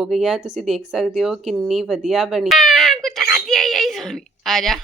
ਹੋ ਗਈ ਆ ਤੁਸੀਂ ਦੇਖ ਸਕਦੇ ਹੋ ਕਿੰਨੀ ਵਧੀਆ ਬਣੀ। ਕੁੱਤਾ ਖਾਦੀ ਆਈ ਆਈ ਸੋਨੀ ਆ ਜਾ।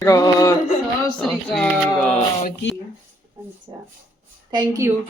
ਸਤਿ ਸ੍ਰੀ ਅਕਾਲ। ਕੀ ਅੱਛਾ। ਥੈਂਕ ਯੂ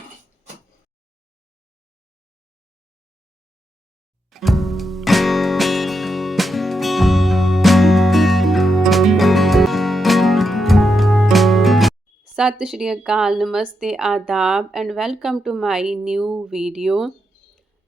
ਸਤਿ ਸ਼੍ਰੀ ਅਕਾਲ ਨਮਸਤੇ ਆਦਾਬ and welcome to my new video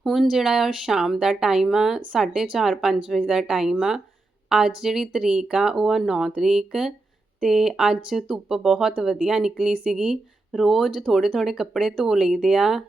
ਹੁਣ ਜਿਹੜਾ ਆ ਸ਼ਾਮ ਦਾ ਟਾਈਮ ਆ 4:30 5 ਵਜੇ ਦਾ ਟਾਈਮ ਆ, ਅੱਜ ਜਿਹੜੀ ਤਰੀਕ ਆ, ਉਹ ਆ 9 ਤਰੀਕ ਤੇ ਅੱਜ ਧੁੱਪ ਬਹੁਤ ਵਧੀਆ ਨਿਕਲੀ ਸੀਗੀ। ਰੋਜ਼ ਥੋੜੇ ਥੋੜੇ ਕੱਪੜੇ ਧੋ ਲਈਦੇ ਆ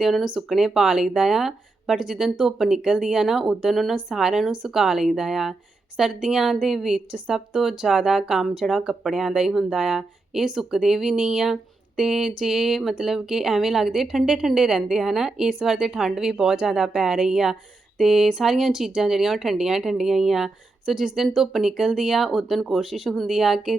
ਤੇ ਉਹਨਾਂ ਨੂੰ ਸੁੱਕਣੇ ਪਾ ਲਈਦਾ ਆ ਬਟ ਜਿੱਦਣ ਧੁੱਪ ਨਿਕਲਦੀ ਆ ਨਾ ਉਦੋਂ ਉਹਨਾਂ ਸਾਰਿਆਂ ਨੂੰ ਸੁਕਾ ਲਈਦਾ ਆ। ਸਰਦੀਆਂ ਦੇ ਵਿੱਚ ਸਭ ਤੋਂ ਜ਼ਿਆਦਾ ਕੰਮ ਜਿਹੜਾ ਕੱਪੜਿਆਂ ਦਾ ਹੀ ਹੁੰਦਾ ਆ, ਇਹ ਸੁੱਕਦੇ ਵੀ ਨਹੀਂ ਆ। ਤੇ ਜੇ ਮਤਲਬ ਕਿ ਐਵੇਂ ਲੱਗਦੇ ਠੰਡੇ ਠੰਡੇ ਰਹਿੰਦੇ ਹਨਾ, ਇਸ ਵਾਰ ਤੇ ਠੰਡ ਵੀ ਬਹੁਤ ਜ਼ਿਆਦਾ ਪੈ ਰਹੀ ਆ ਤੇ ਸਾਰੀਆਂ ਚੀਜ਼ਾਂ ਜਿਹੜੀਆਂ ਉਹ ਠੰਡੀਆਂ ਠੰਡੀਆਂ ਹੀ ਆ। ਸੋ ਜਿਸ ਦਿਨ ਧੁੱਪ ਨਿਕਲਦੀ ਆ, ਉਸ ਦਿਨ ਕੋਸ਼ਿਸ਼ ਹੁੰਦੀ ਆ ਕਿ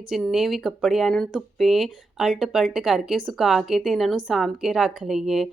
ਜਿੰਨੇ ਵੀ ਕੱਪੜੇ ਆ ਇਹਨਾਂ ਨੂੰ ਧੁੱਪੇ ਅਲਟ ਪਲਟ ਕਰਕੇ ਸੁਕਾ ਕੇ ਤੇ ਇਹਨਾਂ ਨੂੰ ਸਾਂਭ ਕੇ ਰੱਖ ਲਈਏ।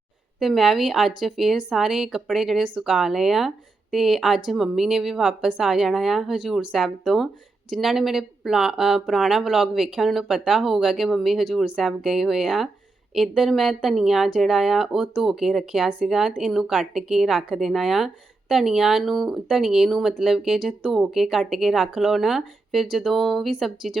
ਤੇ ਮੈਂ ਵੀ ਅੱਜ ਫੇਰ ਸਾਰੇ ਕੱਪੜੇ ਜਿਹੜੇ ਸੁਕਾ ਲਏ ਆ ਤੇ ਅੱਜ ਮੰਮੀ ਨੇ ਵੀ ਵਾਪਸ ਆ ਜਾਣਾ ਆ ਹਜੂਰ ਸਾਹਿਬ ਤੋਂ। ਜਿਨ੍ਹਾਂ ਨੇ ਮੇਰੇ ਪਲਾ- ਪੁਰਾਣਾ ਵਲੌਗ ਵੇਖਿਆ, ਉਹਨਾਂ ਨੂੰ ਪਤਾ ਹੋਊਗਾ ਕਿ ਮੰਮੀ ਹਜੂਰ ਸਾਹਿਬ ਗਏ ਹੋਏ ਆ। ਇੱਧਰ ਮੈਂ ਧਨੀਆ ਜਿਹੜਾ ਆ, ਉਹ ਧੋ ਕੇ ਰੱਖਿਆ ਸੀਗਾ ਤੇ ਇਹਨੂੰ ਕੱਟ ਕੇ ਰੱਖ ਦੇਣਾ ਆ। ਧਨੀਆ ਨੂੰ, ਧਨੀਏ ਨੂੰ ਮਤਲਬ ਕਿ ਜੇ ਧੋ ਕੇ ਕੱਟ ਕੇ ਰੱਖ ਲਓ ਨਾ, ਫਿਰ ਜਦੋਂ ਵੀ ਸਬਜ਼ੀ 'ਚ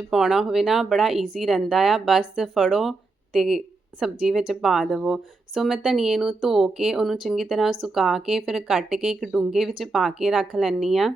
ਪਾਉਣਾ ਹੋਵੇ ਨਾ, ਬੜਾ ਈਜ਼ੀ ਰਹਿੰਦਾ ਆ। ਬਸ ਫੜੋ ਤੇ ਸਬਜ਼ੀ ਵਿੱਚ ਪਾ ਦੇਵੋ। ਸੋ ਮੈਂ ਧਨੀਏ ਨੂੰ ਧੋ ਕੇ ਉਹਨੂੰ ਚੰਗੀ ਤਰ੍ਹਾਂ ਸੁਕਾ ਕੇ, ਫਿਰ ਕੱਟ ਕੇ ਇੱਕ ਡੂੰਘੇ ਵਿੱਚ ਪਾ ਕੇ ਰੱਖ ਲੈਂਦੀ ਆ।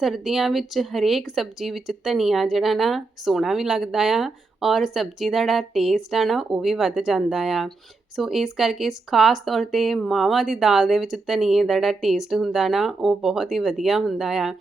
ਸਰਦੀਆਂ ਵਿੱਚ ਹਰੇਕ ਸਬਜ਼ੀ ਵਿੱਚ ਧਨੀਆ ਜਿਹੜਾ ਨਾ ਸੋਹਣਾ ਵੀ ਲੱਗਦਾ ਆ ਔਰ ਸਬਜ਼ੀ ਦਾ ਜਿਹੜਾ ਟੇਸਟ ਆ ਨਾ ਉਹ ਵੀ ਵੱਧ ਜਾਂਦਾ ਆ। ਸੋ ਇਸ ਕਰਕੇ ਇਸ ਖਾਸ ਤੌਰ 'ਤੇ ਮਾਵਾਂ ਦੀ ਦਾਲ ਦੇ ਵਿੱਚ ਧਨੀਏ ਦਾ ਜਿਹੜਾ ਟੇਸਟ ਹੁੰਦਾ ਨਾ ਉਹ ਬਹੁਤ ਹੀ ਵਧੀਆ ਹੁੰਦਾ ਆ।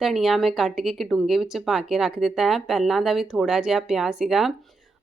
ਧਨੀਆ ਮੈਂ ਕੱਟ ਕੇ ਇੱਕ ਡੂੰਘੇ ਵਿੱਚ ਪਾ ਕੇ ਰੱਖ ਦਿੱਤਾ ਹੈ ਪਹਿਲਾਂ ਦਾ ਵੀ ਥੋੜਾ ਜਿਹਾ ਪਿਆ ਸੀਗਾ।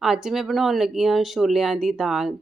ਅੱਜ ਮੈਂ ਬਣਾਉਣ ਲੱਗੀ ਹਾਂ ਛੋਲਿਆਂ ਦੀ ਦਾਲ।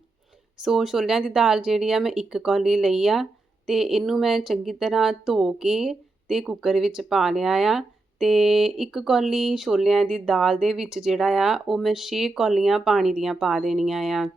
ਸੋ ਛੋਲਿਆਂ ਦੀ ਦਾਲ ਜਿਹੜੀ ਆ ਮੈਂ ਇੱਕ ਕੌਲੀ ਲਈ ਆ ਤੇ ਇਹਨੂੰ ਮੈਂ ਚੰਗੀ ਤਰ੍ਹਾਂ ਧੋ ਕੇ ਅਤੇ ਕੁੱਕਰ ਵਿੱਚ ਪਾ ਲਿਆ ਆ ਅਤੇ ਇੱਕ ਕੌਲੀ ਛੋਲਿਆਂ ਦੀ ਦਾਲ ਦੇ ਵਿੱਚ ਜਿਹੜਾ ਆ, ਉਹ ਮੈਂ ਛੇ ਕੌਲੀਆਂ ਪਾਣੀ ਦੀਆਂ ਪਾ ਦੇਣੀਆਂ ਆ।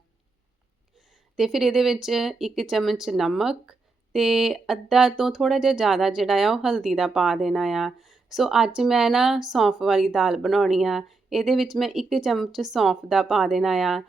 ਅਤੇ ਫਿਰ ਇਹਦੇ ਵਿੱਚ ਇੱਕ ਚਮਚ ਨਮਕ ਅਤੇ ਅੱਧਾ ਤੋਂ ਥੋੜ੍ਹਾ ਜਿਹਾ ਜ਼ਿਆਦਾ ਜਿਹੜਾ ਆ, ਉਹ ਹਲਦੀ ਦਾ ਪਾ ਦੇਣਾ ਆ। ਸੋ ਅੱਜ ਮੈਂ ਨਾ ਸੌਂਫ ਵਾਲੀ ਦਾਲ ਬਣਾਉਣੀ ਆ। ਇਹਦੇ ਵਿੱਚ ਮੈਂ ਇੱਕ ਚਮਚ ਸੌਂਫ ਦਾ ਪਾ ਦੇਣਾ ਆ।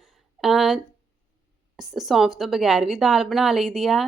ਸੌਂਫ ਤੋਂ ਬਗੈਰ ਵੀ ਦਾਲ ਬਣਾ ਲਈਦੀ ਆ।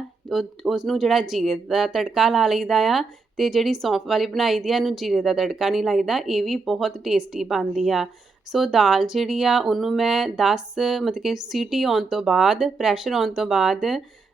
ਉਸ ਨੂੰ ਜਿਹੜਾ ਜੀਰੇ ਦਾ ਤੜਕਾ ਲਾ ਲਈਦਾ ਆ ਅਤੇ ਜਿਹੜੀ ਸੌਂਫ ਵਾਲੀ ਬਣਾਈ ਦੀ ਆ, ਇਹਨੂੰ ਜੀਰੇ ਦਾ ਤੜਕਾ ਨਹੀਂ ਲਾਈਦਾ, ਇਹ ਵੀ ਬਹੁਤ ਟੇਸਟੀ ਬਣਦੀ ਆ। ਸੋ ਦਾਲ ਜਿਹੜੀ ਆ, ਉਹਨੂੰ ਮੈਂ 10 ਮਤਲਬ ਕਿ ਸੀਟੀ ਆਉਣ ਤੋਂ ਬਾਅਦ, ਪ੍ਰੈਸ਼ਰ ਆਉਣ ਤੋਂ ਬਾਅਦ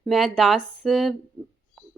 ਮੈਂ 10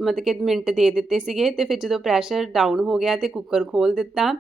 ਮਤਲਬ ਕਿ ਮਿੰਟ ਦੇ ਦਿੱਤੇ ਸੀਗੇ ਤੇ ਫਿਰ ਜਦੋਂ ਪ੍ਰੈਸ਼ਰ ਡਾਊਨ ਹੋ ਗਿਆ ਤੇ ਕੁੱਕਰ ਖੋਲ ਦਿੱਤਾ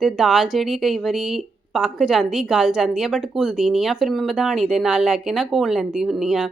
ਤੇ ਦਾਲ ਜਿਹੜੀ ਕਈ ਵਾਰੀ ਪੱਕ ਜਾਂਦੀ, ਗਲ ਜਾਂਦੀ ਆ ਬਟ ਘੁਲਦੀ ਨਹੀਂ ਆ। ਫਿਰ ਮੈਂ ਮਧਾਣੀ ਦੇ ਨਾਲ ਲੈ ਕੇ ਨਾ ਘੋਲ ਲੈਂਦੀ ਹੁੰਨੀ ਆ।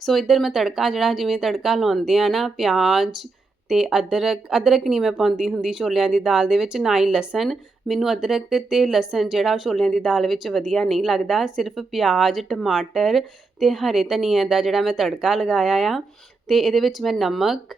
ਸੋ ਇੱਧਰ ਮੈਂ ਤੜਕਾ ਜਿਹੜਾ ਜਿਵੇਂ ਤੜਕਾ ਲਾਉਂਦੇ ਆ ਨਾ, ਪਿਆਜ਼ ਤੇ ਅਦਰਕ ਅਦਰਕ ਨਹੀਂ ਮੈਂ ਪਾਉਂਦੀ ਹੁੰਦੀ ਛੋਲਿਆਂ ਦੀ ਦਾਲ ਦੇ ਵਿੱਚ, ਨਾ ਹੀ ਲਸਣ। ਮੈਨੂੰ ਅਦਰਕ ਤੇ ਲਸਣ ਜਿਹੜਾ ਉਹ ਛੋਲਿਆਂ ਦੀ ਦਾਲ ਵਿੱਚ ਵਧੀਆ ਨਹੀਂ ਲੱਗਦਾ। ਸਿਰਫ ਪਿਆਜ਼, ਟਮਾਟਰ ਤੇ ਹਰੇ ਧਨੀਏ ਦਾ ਜਿਹੜਾ ਮੈਂ ਤੜਕਾ ਲਗਾਇਆ ਆ। ਤੇ ਇਹਦੇ ਵਿੱਚ ਮੈਂ ਨਮਕ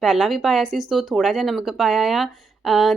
ਪਹਿਲਾਂ ਵੀ ਪਾਇਆ ਸੀ, ਸੋ ਥੋੜਾ ਜਿਹਾ ਨਮਕ ਪਾਇਆ ਆ।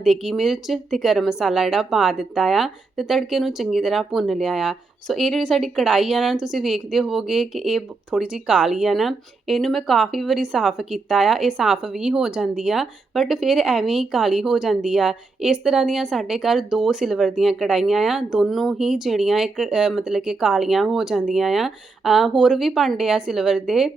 ਦੇਗੀ ਮਿਰਚ ਤੇ ਗਰਮ ਮਸਾਲਾ ਜਿਹੜਾ ਪਾ ਦਿੱਤਾ ਆ ਤੇ ਤੜਕੇ ਨੂੰ ਚੰਗੀ ਤਰ੍ਹਾਂ ਭੁੰਨ ਲਿਆ ਆ। ਸੋ ਇਹ ਜਿਹੜੀ ਸਾਡੀ ਕੜਾਈ ਆ ਨਾ ਤੁਸੀਂ ਵੇਖਦੇ ਹੋਵੋਗੇ ਕਿ ਇਹ ਥੋੜੀ ਜਿਹੀ ਕਾਲੀ ਆ ਨਾ ਇਹਨੂੰ ਮੈਂ ਕਾਫੀ ਵਾਰੀ ਸਾਫ਼ ਕੀਤਾ ਆ ਇਹ ਸਾਫ਼ ਵੀ ਹੋ ਜਾਂਦੀ ਆ ਬਟ ਫਿਰ ਐਵੇਂ ਹੀ ਕਾਲੀ ਹੋ ਜਾਂਦੀ ਆ। ਇਸ ਤਰ੍ਹਾਂ ਦੀਆਂ ਸਾਡੇ ਘਰ ਦੋ ਸਿਲਵਰ ਦੀਆਂ ਕੜਾਈਆਂ ਆ ਦੋਨੋਂ ਹੀ ਜਿਹੜੀਆਂ ਇੱਕ ਅ, ਮਤਲਬ ਕਿ ਕਾਲੀਆਂ ਹੋ ਜਾਂਦੀਆਂ ਆ। ਹੋਰ ਵੀ ਭਾਂਡੇ ਆ ਸਿਲਵਰ ਦੇ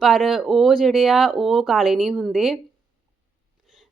ਪਰ ਉਹ ਜਿਹੜੇ ਆ ਉਹ ਕਾਲੇ ਨਹੀਂ ਹੁੰਦੇ।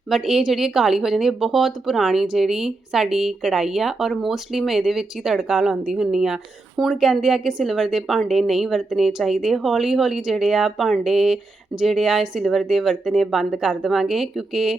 ਬਟ ਇਹ ਜਿਹੜੀ ਹੈ ਕਾਲੀ ਹੋ ਜਾਂਦੀ ਹੈ, ਬਹੁਤ ਪੁਰਾਣੀ ਜਿਹੜੀ ਸਾਡੀ ਕੜਾਈ ਆ ਔਰ ਮੋਸਟਲੀ ਮੈਂ ਇਹਦੇ ਵਿੱਚ ਹੀ ਤੜਕਾ ਲਾਉਂਦੀ ਹੁੰਨੀ ਆ ਹੁਣ ਕਹਿੰਦੇ ਆ ਕਿ ਸਿਲਵਰ ਦੇ ਭਾਂਡੇ ਨਹੀਂ ਵਰਤਣੇ ਚਾਹੀਦੇ। ਹੌਲੀ ਹੌਲੀ ਜਿਹੜੇ ਆ ਭਾਂਡੇ ਜਿਹੜੇ ਆ ਸਿਲਵਰ ਦੇ ਵਰਤਣੇ ਬੰਦ ਕਰ ਦੇਵਾਂਗੇ ਕਿਉਂਕਿ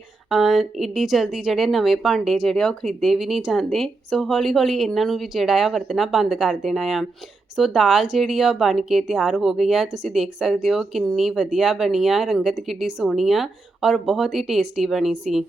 ਇੱਡੀ ਜਲਦੀ ਜਿਹੜੇ ਨਵੇਂ ਭਾਂਡੇ ਜਿਹੜੇ ਆ ਉਹ ਖਰੀਦੇ ਵੀ ਨਹੀਂ ਜਾਂਦੇ। ਸੋ ਹੌਲੀ ਹੌਲੀ ਇਹਨਾਂ ਨੂੰ ਵੀ ਜਿਹੜਾ ਆ ਵਰਤਣਾ ਬੰਦ ਕਰ ਦੇਣਾ ਆ। ਸੋ ਦਾਲ ਜਿਹੜੀ ਆ ਉਹ ਬਣ ਕੇ ਤਿਆਰ ਹੋ ਗਈ ਆ। ਤੁਸੀਂ ਦੇਖ ਸਕਦੇ ਹੋ ਕਿੰਨੀ ਵਧੀਆ ਬਣੀ ਆ, ਰੰਗਤ ਕਿੱਡੀ ਸੋਹਣੀ ਆ ਔਰ ਬਹੁਤ ਹੀ ਟੇਸਟੀ ਬਣੀ ਸੀ।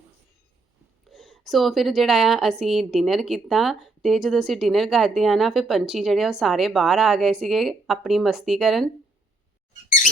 ਸੋ ਫਿਰ ਜਿਹੜਾ ਆ ਅਸੀਂ ਡਿਨਰ ਕੀਤਾ ਤੇ ਜਦੋਂ ਅਸੀਂ ਡਿਨਰ ਕਰਦੇ ਆ ਨਾ, ਫਿਰ ਪੰਛੀ ਜਿਹੜੇ ਆ ਉਹ ਸਾਰੇ ਬਾਹਰ ਆ ਗਏ ਸੀਗੇ ਆਪਣੀ ਮਸਤੀ ਕਰਨ।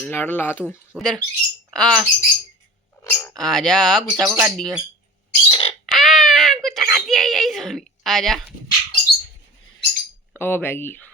ਲੜ ਲਾ ਤੂੰ। ਇਧਰ, ਆ। ਆ ਜਾ, ਗੁੱਸਾ ਕੋ ਕਰਦੀ ਆ? ਆ ਕੁੱਤਾ ਖਾਦੀ ਆਈ ਆਈ ਸੋਨੀ ਆ। ਜਾ। ਉਹ ਬਹਿ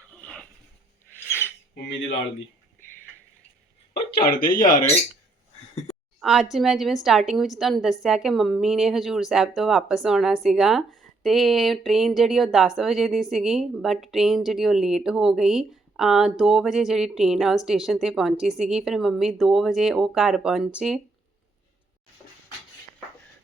ਮੰਮੀ ਦੀ ਲਾਲ ਦੀ। ਛੱਡਦੇ ਯਾਰ। ਅੱਜ ਮੈਂ ਜਿਵੇਂ ਸਟਾਰਟਿੰਗ ਵਿੱਚ ਤੁਹਾਨੂੰ ਦੱਸਿਆ ਕਿ ਮੰਮੀ ਨੇ ਹਜੂਰ ਸਾਹਿਬ ਤੋਂ ਵਾਪਸ ਆਉਣਾ ਸੀਗਾ ਤੇ ਟ੍ਰੇਨ ਜਿਹੜੀ ਉਹ 10 ਵਜੇ ਦੀ ਸੀਗੀ ਬਟ ਟ੍ਰੇਨ ਜਿਹੜੀ ਉਹ ਲੇਟ ਹੋ ਗਈ। 2 ਵਜੇ ਜਿਹੜੀ ਟ੍ਰੇਨ ਆ ਉਹ ਸਟੇਸ਼ਨ ਤੇ ਪਹੁੰਚੀ ਸੀਗੀ ਫਿਰ ਮੰਮੀ 2 ਵਜੇ ਉਹ ਘਰ ਪਹੁੰਚੇ।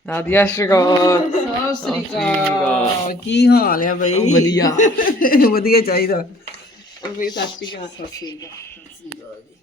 ਨਾਦੀਆ ਸ਼ਿਕਾਰ ਸਤਿ ਸ੍ਰੀ ਅਕਾਲ। ਕੀ ਹਾਲ ਹੈ ਬਈ? ਵਧੀਆ। ਵਧੀਆ ਚਾਹੀਦਾ। ਵੀ ਸਤਿ ਸ਼੍ਰੀ ਅਕਾਲ ਸਤਿ ਸ੍ਰੀ ਅਕਾਲ ਸਤਿ ਸ੍ਰੀ ਅਕਾਲ ਜੀ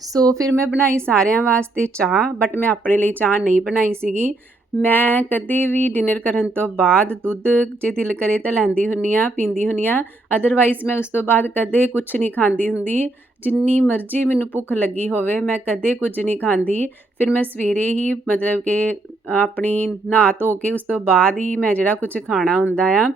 ਸੋ ਫਿਰ ਮੈਂ ਬਣਾਈ ਸਾਰਿਆਂ ਵਾਸਤੇ ਚਾਹ ਬਟ ਮੈਂ ਆਪਣੇ ਲਈ ਚਾਹ ਨਹੀਂ ਬਣਾਈ ਸੀਗੀ ਮੈਂ ਕਦੇ ਵੀ ਡਿਨਰ ਕਰਨ ਤੋਂ ਬਾਅਦ ਦੁੱਧ ਜੇ ਦਿਲ ਕਰੇ ਤਾਂ ਲੈਂਦੀ ਹੁੰਦੀ ਹਾਂ ਪੀਂਦੀ ਹੁੰਦੀ ਹਾਂ ਅਦਰਵਾਈਜ਼ ਮੈਂ ਉਸ ਤੋਂ ਬਾਅਦ ਕਦੇ ਕੁਛ ਨਹੀਂ ਖਾਂਦੀ ਹੁੰਦੀ। ਜਿੰਨੀ ਮਰਜ਼ੀ ਮੈਨੂੰ ਭੁੱਖ ਲੱਗੀ ਹੋਵੇ, ਮੈਂ ਕਦੇ ਕੁਝ ਨਹੀਂ ਖਾਂਦੀ। ਫਿਰ ਮੈਂ ਸਵੇਰੇ ਹੀ ਮਤਲਬ ਕਿ ਆਪਣੀ ਨਹਾ ਧੋ ਕੇ ਉਸ ਤੋਂ ਬਾਅਦ ਹੀ ਮੈਂ ਜਿਹੜਾ ਕੁਝ ਖਾਣਾ ਹੁੰਦਾ ਆ।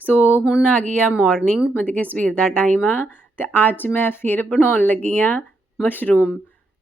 ਸੋ ਹੁਣ ਆ ਗਈ ਆ ਮਾਰਨਿੰਗ ਮਤਲਬ ਕਿ ਸਵੇਰ ਦਾ ਟਾਈਮ ਆ। ਤੇ ਅੱਜ ਮੈਂ ਫਿਰ ਬਣਾਉਣ ਲੱਗੀ ਆ ਮਸ਼ਰੂਮ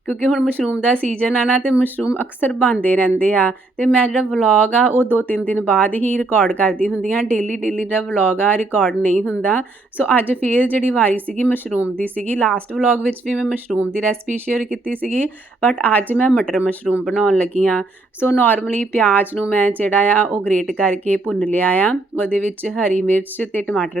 ਕਿਉਂਕਿ ਹੁਣ ਮਸ਼ਰੂਮ ਦਾ ਸੀਜ਼ਨ ਆ ਨਾ, ਤੇ ਮਸ਼ਰੂਮ ਅਕਸਰ ਬਣਦੇ ਰਹਿੰਦੇ ਆ। ਤੇ ਮੈਂ ਜਿਹੜਾ ਵਲੌਗ ਆ, ਉਹ 2-3 ਦਿਨ ਬਾਅਦ ਹੀ ਰਿਕਾਰਡ ਕਰਦੀ ਹੁੰਦੀ ਆ। ਡੇਲੀ ਡੇਲੀ ਦਾ ਵਲੌਗ ਆ ਰਿਕਾਰਡ ਨਹੀਂ ਹੁੰਦਾ। ਸੋ ਅੱਜ ਫੇਰ ਜਿਹੜੀ ਵਾਰੀ ਸੀਗੀ ਮਸ਼ਰੂਮ ਦੀ ਸੀਗੀ ਲਾਸਟ ਵਲੌਗ ਵਿੱਚ ਵੀ ਮੈਂ ਮਸ਼ਰੂਮ ਦੀ ਰੈਸਪੀ ਸ਼ੇਅਰ ਕੀਤੀ ਸੀਗੀ ਬਟ ਅੱਜ ਮੈਂ ਮਟਰ ਮਸ਼ਰੂਮ ਬਣਾਉਣ ਲੱਗੀ ਆ। ਸੋ ਨਾਰਮਲੀ ਪਿਆਜ਼ ਨੂੰ ਮੈਂ ਜਿਹੜਾ ਆ, ਉਹ ਗ੍ਰੇਟ ਕਰਕੇ ਭੁੰਨ ਲਿਆ ਆ। ਉਹਦੇ ਵਿੱਚ ਹਰੀ ਮਿਰਚ ਤੇ ਟਮਾਟਰ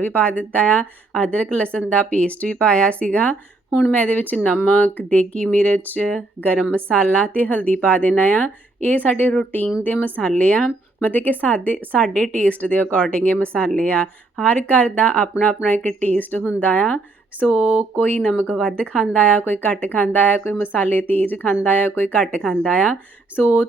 ਵੀ ਪਾ ਦਿੱਤਾ ਆ। ਅਦਰਕ, ਲਸਣ ਦਾ ਪੇਸਟ ਵੀ ਪਾਇਆ ਸੀਗਾ। ਹੁਣ ਮੈਂ ਇਹਦੇ ਵਿੱਚ ਨਮਕ, ਦੇਗੀ ਮਿਰਚ, ਗਰਮ ਮਸਾਲਾ ਤੇ ਹਲਦੀ ਪਾ ਦੇਣਾ ਆ। ਇਹ ਸਾਡੇ ਰੂਟੀਨ ਦੇ ਮਸਾਲੇ ਆ। ਮਤਲਬ ਕਿ ਸਾਡੇ ਸਾਡੇ ਟੇਸਟ ਦੇ ਅਕੋਰਡਿੰਗ ਇਹ ਮਸਾਲੇ ਆ। ਹਰ ਘਰ ਦਾ ਆਪਣਾ ਆਪਣਾ ਇੱਕ ਟੇਸਟ ਹੁੰਦਾ ਆ। ਸੋ ਕੋਈ ਨਮਕ ਵੱਧ ਖਾਂਦਾ ਆ, ਕੋਈ ਘੱਟ ਖਾਂਦਾ ਆ, ਕੋਈ ਮਸਾਲੇ ਤੇਜ਼ ਖਾਂਦਾ ਆ, ਕੋਈ ਘੱਟ ਖਾਂਦਾ ਆ। ਸੋ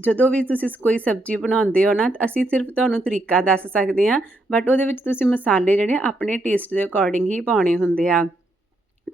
ਜਦੋਂ ਵੀ ਤੁਸੀਂ ਕੋਈ ਸਬਜ਼ੀ ਬਣਾਉਂਦੇ ਹੋ ਨਾ ਤਾਂ ਅਸੀਂ ਸਿਰਫ ਤੁਹਾਨੂੰ ਤਰੀਕਾ ਦੱਸ ਸਕਦੇ ਆ ਬਟ ਉਹਦੇ ਵਿੱਚ ਤੁਸੀਂ ਮਸਾਲੇ ਜਿਹੜੇ ਆਪਣੇ ਟੇਸਟ ਦੇ ਅਕੋਰਡਿੰਗ ਹੀ ਪਾਉਣੇ ਹੁੰਦੇ ਆ।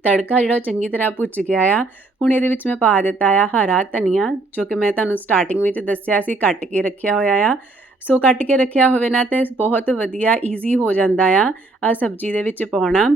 ਤੜਕਾ ਜਿਹੜਾ ਉਹ ਚੰਗੀ ਤਰ੍ਹਾਂ ਭੁੱਜ ਗਿਆ ਆ। ਹੁਣ ਇਹਦੇ ਵਿੱਚ ਮੈਂ ਪਾ ਦਿੱਤਾ ਆ ਹਰਾ ਧਨੀਆ, ਜੋ ਕਿ ਮੈਂ ਤੁਹਾਨੂੰ ਸਟਾਰਟਿੰਗ ਵਿੱਚ ਦੱਸਿਆ ਸੀ, ਕੱਟ ਕੇ ਰੱਖਿਆ ਹੋਇਆ ਆ। ਸੋ ਕੱਟ ਕੇ ਰੱਖਿਆ ਹੋਵੇ ਨਾ ਤੇ ਬਹੁਤ ਵਧੀਆ ਈਜ਼ੀ ਹੋ ਜਾਂਦਾ ਆ ਆ ਸਬਜ਼ੀ ਦੇ ਵਿੱਚ ਪਾਉਣਾ।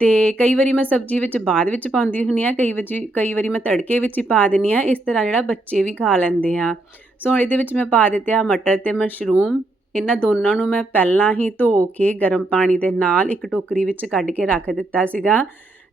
ਤੇ ਕਈ ਵਾਰੀ ਮੈਂ ਸਬਜ਼ੀ ਵਿੱਚ ਬਾਅਦ ਵਿੱਚ ਪਾਉਂਦੀ ਹੁੰਨੀ ਆ, ਕਈ ਵਾਰੀ ਕਈ ਵਾਰੀ ਮੈਂ ਤੜਕੇ ਵਿੱਚ ਹੀ ਪਾ ਦਿੰਨੀ ਆ, ਇਸ ਤਰ੍ਹਾਂ ਜਿਹੜਾ ਬੱਚੇ ਵੀ ਖਾ ਲੈਂਦੇ ਆ। ਸੋ ਇਹਦੇ ਵਿੱਚ ਮੈਂ ਪਾ ਦਿੱਤੇ ਆ ਮਟਰ ਤੇ ਮਸ਼ਰੂਮ। ਇਹਨਾਂ ਦੋਨਾਂ ਨੂੰ ਮੈਂ ਪਹਿਲਾਂ ਹੀ ਧੋ ਕੇ ਗਰਮ ਪਾਣੀ ਦੇ ਨਾਲ ਇੱਕ ਟੋਕਰੀ ਵਿੱਚ ਕੱਢ ਕੇ ਰੱਖ ਦਿੱਤਾ ਸੀਗਾ।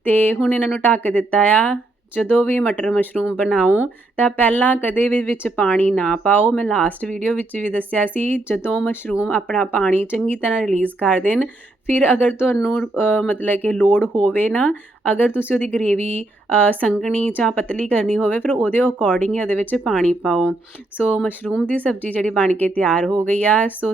ਤੇ ਹੁਣ ਇਹਨਾਂ ਨੂੰ ਢੱਕ ਦਿੱਤਾ ਆ। ਜਦੋਂ ਵੀ ਮਟਰ ਮਸ਼ਰੂਮ ਬਣਾਓ ਤਾਂ ਪਹਿਲਾਂ ਕਦੇ ਵੀ ਵਿੱਚ ਪਾਣੀ ਨਾ ਪਾਓ। ਮੈਂ ਲਾਸਟ ਵੀਡੀਓ ਵਿੱਚ ਵੀ ਦੱਸਿਆ ਸੀ ਜਦੋਂ ਮਸ਼ਰੂਮ ਆਪਣਾ ਪਾਣੀ ਚੰਗੀ ਤਰ੍ਹਾਂ ਰਿਲੀਜ਼ ਕਰ ਦੇਣ ਫਿਰ ਅਗਰ ਤੁਹਾਨੂੰ ਮਤਲਬ ਕਿ ਲੋੜ ਹੋਵੇ ਨਾ ਅਗਰ ਤੁਸੀਂ ਉਹਦੀ ਗ੍ਰੇਵੀ ਸੰਘਣੀ ਜਾਂ ਪਤਲੀ ਕਰਨੀ ਹੋਵੇ ਫਿਰ ਉਹਦੇ ਅਕੋਰਡਿੰਗ ਹੀ ਉਹਦੇ ਵਿੱਚ ਪਾਣੀ ਪਾਓ। ਸੋ ਮਸ਼ਰੂਮ ਦੀ ਸਬਜ਼ੀ ਜਿਹੜੀ ਬਣ ਕੇ ਤਿਆਰ ਹੋ ਗਈ ਆ ਸੋ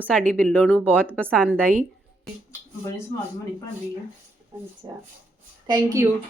ਸਾਡੀ ਬਿੱਲੋ ਨੂੰ ਬਹੁਤ ਪਸੰਦ ਆਈ। ਬੜੀ ਸਵਾਦ ਬਣੀ ਭਾਂਦੀ ਹੈ ਅੱਛਾ। ਥੈਂਕ ਯੂ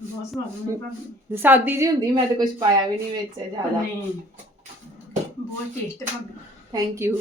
ਬਹੁਤ ਸਵਾਦ ਬਣੀ ਸਾਦੀ ਜੀ ਹੁੰਦੀ ਮੈਂ ਤਾਂ ਕੁਝ ਪਾਇਆ ਵੀ ਨਹੀਂ ਵਿੱਚ ਜ਼ਿਆਦਾ। ਨਹੀਂ। ਬਹੁਤ ਟੇਸਟ ਭਾਂਦੀ ਥੈਂਕ ਯੂ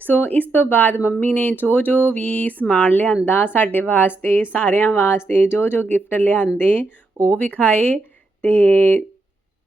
ਸੋ ਇਸ ਤੋਂ ਬਾਅਦ ਮੰਮੀ ਨੇ ਜੋ ਜੋ ਵੀ ਸਮਾਨ ਲਿਆਂਦਾ ਸਾਡੇ ਵਾਸਤੇ ਸਾਰਿਆਂ ਵਾਸਤੇ ਜੋ ਜੋ ਗਿਫਟ ਲਿਆਂਦੇ ਉਹ ਵਿਖਾਏ ਤੇ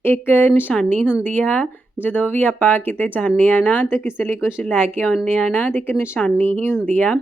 ਇੱਕ ਨਿਸ਼ਾਨੀ ਹੁੰਦੀ ਆ ਜਦੋਂ ਵੀ ਆਪਾਂ ਕਿਤੇ ਜਾਂਦੇ ਆ ਨਾ ਤੇ ਕਿਸੇ ਲਈ ਕੁਝ ਲੈ ਕੇ ਆਉਂਦੇ ਆ ਨਾ ਤੇ ਇੱਕ ਨਿਸ਼ਾਨੀ ਹੀ ਹੁੰਦੀ ਆ।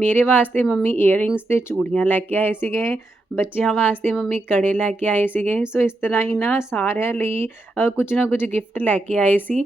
ਮੇਰੇ ਵਾਸਤੇ ਮੰਮੀ ਈਅਰਿੰਗਸ ਤੇ ਚੂੜੀਆਂ ਲੈ ਕੇ ਆਏ ਸੀਗੇ ਬੱਚਿਆਂ ਵਾਸਤੇ ਮੰਮੀ ਕੜੇ ਲੈ ਕੇ ਆਏ ਸੀਗੇ ਸੋ ਇਸ ਤਰ੍ਹਾਂ ਹੀ ਨਾ ਸਾਰਿਆਂ ਲਈ ਕੁਝ ਨਾ ਕੁਝ ਗਿਫਟ ਲੈ ਕੇ ਆਏ ਸੀ।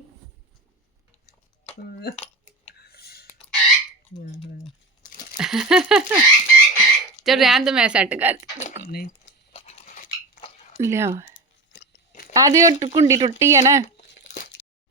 ਚਲ ਰਹਿਣ ਦੋ ਮੈਂ ਸੈੱਟ ਕਰ ਨਹੀਂ ਲਿਆਓ। ਆ ਦੇ ਉਹ ਕੁੰਡੀ ਟੁੱਟੀ ਆ ਨਾ।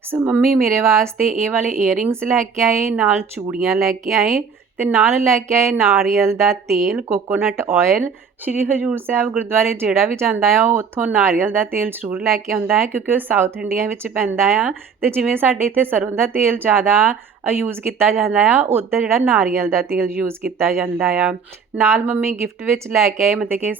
ਸੋ ਮੰਮੀ ਮੇਰੇ ਵਾਸਤੇ ਇਹ ਵਾਲੇ ਈਅਰਿੰਗਸ ਲੈ ਕੇ ਆਏ ਨਾਲ ਚੂੜੀਆਂ ਲੈ ਕੇ ਆਏ। ਤੇ ਨਾਲ ਲੈ ਕੇ ਆਏ ਨਾਰੀਅਲ ਦਾ ਤੇਲ ਕੋਕੋਨਟ ਆਇਲ ਸ਼੍ਰੀ ਹਜੂਰ ਸਾਹਿਬ ਗੁਰਦੁਆਰੇ ਜਿਹੜਾ ਵੀ ਜਾਂਦਾ ਆ, ਉਹ ਉੱਥੋਂ ਨਾਰੀਅਲ ਦਾ ਤੇਲ ਜ਼ਰੂਰ ਲੈ ਕੇ ਆਉਂਦਾ ਹੈ, ਕਿਉਂਕਿ ਉਹ ਸਾਊਥ ਇੰਡੀਆ ਵਿੱਚ ਪੈਂਦਾ ਆ। ਤੇ ਜਿਵੇਂ ਸਾਡੇ ਇੱਥੇ ਸਰੋਂ ਦਾ ਤੇਲ ਜ਼ਿਆਦਾ ਯੂਜ਼ ਕੀਤਾ ਜਾਂਦਾ ਆ, ਉੱਧਰ ਜਿਹੜਾ ਨਾਰੀਅਲ ਦਾ ਤੇਲ ਯੂਜ਼ ਕੀਤਾ ਜਾਂਦਾ ਆ। ਨਾਲ ਮੰਮੀ ਗਿਫਟ ਵਿੱਚ ਲੈ ਕੇ ਆਏ, ਮਤਲਬ ਕਿ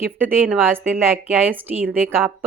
ਗਿਫਟ ਦੇਣ ਵਾਸਤੇ ਲੈ ਕੇ ਆਏ ਸਟੀਲ ਦੇ ਕੱਪ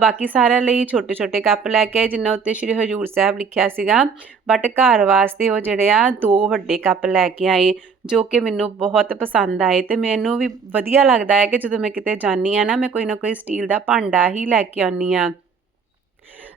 ਬਾਕੀ ਸਾਰਿਆਂ ਲਈ ਛੋਟੇ ਛੋਟੇ ਕੱਪ ਲੈ ਕੇ ਆਏ ਜਿਨ੍ਹਾਂ ਉੱਤੇ ਸ਼੍ਰੀ ਹਜੂਰ ਸਾਹਿਬ ਲਿਖਿਆ ਸੀਗਾ। ਬਟ ਘਰ ਵਾਸਤੇ ਉਹ ਜਿਹੜੇ ਆ, ਦੋ ਵੱਡੇ ਕੱਪ ਲੈ ਕੇ ਆਏ। ਜੋ ਕਿ ਮੈਨੂੰ ਬਹੁਤ ਪਸੰਦ ਆਏ ਤੇ ਮੈਨੂੰ ਵੀ ਵਧੀਆ ਲੱਗਦਾ ਹੈ ਕਿ ਜਦੋਂ ਮੈਂ ਕਿਤੇ ਜਾਂਦੀ ਆ ਨਾ, ਮੈਂ ਕੋਈ ਨਾ ਕੋਈ ਸਟੀਲ ਦਾ ਭਾਂਡਾ ਹੀ ਲੈ ਕੇ ਆਉਂਦੀ ਆ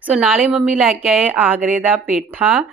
ਸੋ ਨਾਲੇ ਮੰਮੀ ਲੈ ਕੇ ਆਏ ਆਗਰੇ ਦਾ ਪੇਠਾ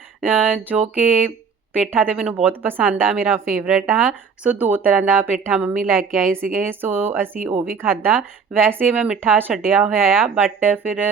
ਜੋ ਕਿ ਪੇਠਾ ਤੇ ਮੈਨੂੰ ਬਹੁਤ ਪਸੰਦ ਆ, ਮੇਰਾ ਫੇਵਰੇਟ ਆ। ਸੋ ਦੋ ਤਰ੍ਹਾਂ ਦਾ ਪੇਠਾ ਮੰਮੀ ਲੈ ਕੇ ਆਏ ਸੀਗੇ, ਸੋ ਅਸੀਂ ਉਹ ਵੀ ਖਾਦਾ ਵੈਸੇ ਮੈਂ ਮਿੱਠਾ ਛੱਡਿਆ ਹੋਇਆ ਆ ਬਟ ਫਿਰ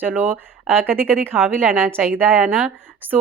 ਚਲੋ ਕਦੀ ਕਦੀ ਖਾ ਵੀ ਲੈਣਾ ਚਾਹੀਦਾ ਆ ਨਾ। ਸੋ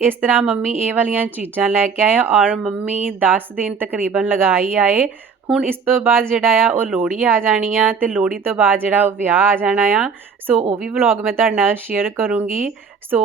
ਇਸ ਤਰ੍ਹਾਂ ਮੰਮੀ ਇਹ ਵਾਲੀਆਂ ਚੀਜ਼ਾਂ ਲੈ ਕੇ ਆਏ ਔਰ ਮੰਮੀ 10 ਦਿਨ ਤਕਰੀਬਨ ਲਗਾਈ ਆਏ। ਹੁਣ ਇਸ ਤੋਂ ਬਾਅਦ ਜਿਹੜਾ ਆ ਉਹ ਲੋਹੜੀ ਆ ਜਾਣੀ ਆ ਤੇ ਲੋਹੜੀ ਤੋਂ ਬਾਅਦ ਜਿਹੜਾ ਉਹ ਵਿਆਹ ਆ ਜਾਣਾ ਆ। ਸੋ ਉਹ ਵੀ ਵਲੌਗ ਮੈਂ ਤੁਹਾਡੇ ਨਾਲ ਸ਼ੇਅਰ ਕਰੂੰਗੀ। ਸੋ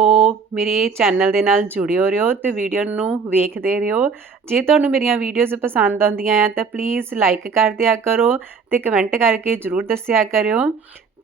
ਮੇਰੇ ਚੈਨਲ ਦੇ ਨਾਲ ਜੁੜਿਓ ਰਹੋ ਤੇ ਵੀਡੀਓ ਨੂੰ ਵੇਖਦੇ ਰਹੋ। ਜੇ ਤੁਹਾਨੂੰ ਮੇਰੀਆਂ ਵੀਡੀਓਜ਼ ਪਸੰਦ ਆਉਂਦੀਆਂ ਆ ਤਾਂ ਪਲੀਜ਼ ਲਾਈਕ ਕਰ ਦਿਆ ਕਰੋ ਤੇ ਕਮੈਂਟ ਕਰਕੇ ਜਰੂਰ ਦੱਸਿਆ ਕਰਿਓ।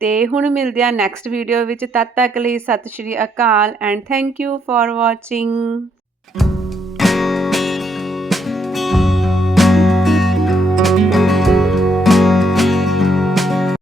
ਤੇ ਹੁਣ ਮਿਲਦੇ ਆ ਨੈਕਸਟ ਵੀਡੀਓ ਵਿੱਚ, ਤਦ ਤੱਕ ਲਈ ਸਤਿ ਸ਼੍ਰੀ ਅਕਾਲ and thank you for watching